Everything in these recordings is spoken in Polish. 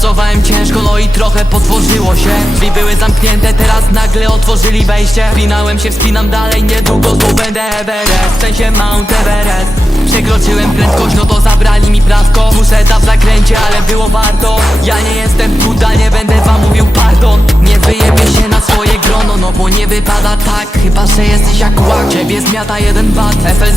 Pracowałem ciężko, no i trochę potworzyło się. Drzwi były zamknięte, teraz nagle otworzyli wejście. Wspinałem się, wspinam dalej, niedługo zdobędę Everest. W sensie Mount Everest. Przekroczyłem prędkość, no to zabrali mi prawko Muszeta w zakręcie, ale było warto. Ja nie jestem Buda, nie będę wam mówił pardon. Nie wyjebie się na swoje grono, no bo nie wypada tak. Chyba, że jesteś jak łak. Ciebie zmiata jeden bat. FL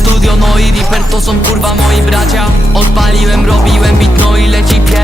Studio, no i Reaper to są kurwa moi bracia. Odpaliłem, robiłem bit, no i leci Nic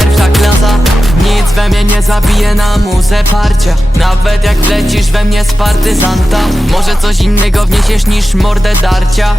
zabije na muzę parcia. Nawet jak wlecisz we mnie z partyzanta Może coś innego wniesiesz niż mordę darcia.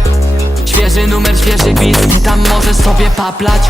Świeży numer, świeży beat, tam możesz sobie paplać.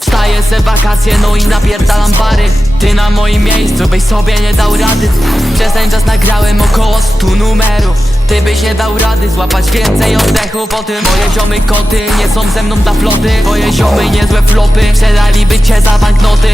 Wstaję se wakacje, no i napierdalam bary. Ty na moim miejscu byś sobie nie dał rady. Przez ten czas nagrałem około 100 numerów. Ty byś nie dał rady złapać więcej oddechu Po tym moje ziomy koty nie są ze mną dla floty. Moje ziomy niezłe flopy Sprzedaliby cię za banknoty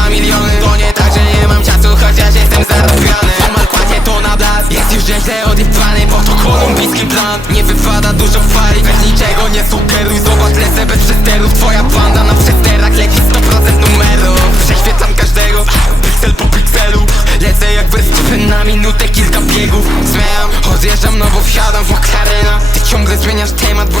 inwestycje 2 miliony To nie tak, że nie mam czasu, chociaż jestem zarobiony Omal kładzie to na blask. Jest już nieźle odjebany, bo to kolumbijski plan. Nie wypada dużo fali, weź niczego nie sugeruj. Zobacz, lecę bez przesterów Twoja banda na przesterach leci 100% numerów Prześwietlam każdego, piksel po pikselu. Lecę jak Verstappen na minutę, kilka biegów. Zmieniam, odjeżdżam, no bo wsiadam w McLarena Ty ciągle zmieniasz temat, bo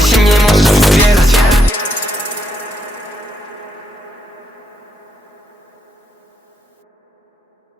się nie możesz